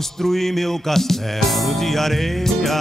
Construí meu castelo de areia.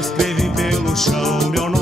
Escrevi pelo chão meu nome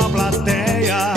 uma plateia.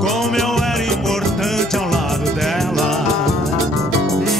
Como eu era importante ao lado dela.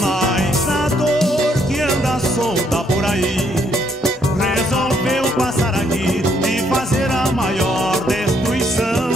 Mas a dor que anda solta por aí resolveu passar aqui e fazer a maior destruição.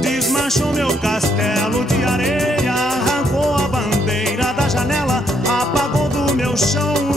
Desmanchou meu castelo de areia, arrancou a bandeira da janela, apagou do meu chão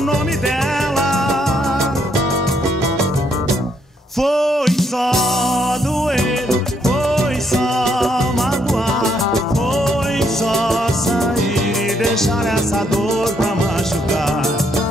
essa dor pra machucar.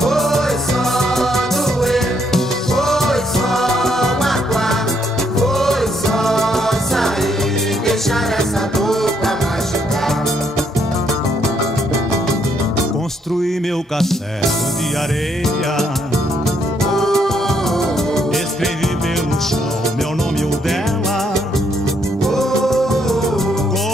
Foi só doer, foi só magoar, foi só sair deixar essa dor pra machucar. Construí meu castelo de areia.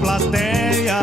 Plateia.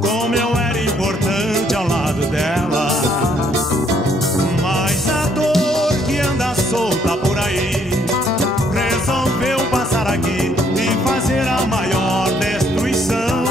Como eu era importante ao lado dela. Mas a dor que anda solta por aí resolveu passar aqui e fazer a maior destruição.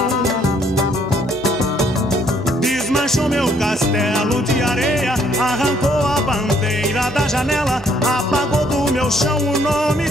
Desmanchou meu castelo de areia, arrancou a bandeira da janela, apagou do meu chão o nome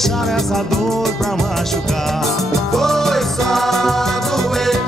deixar essa dor pra machucar. Foi só doer,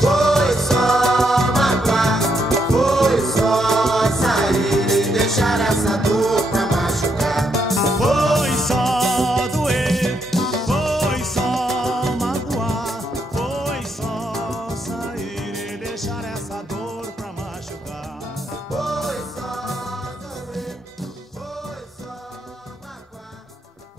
foi só matar, foi só sair e deixar essa dor.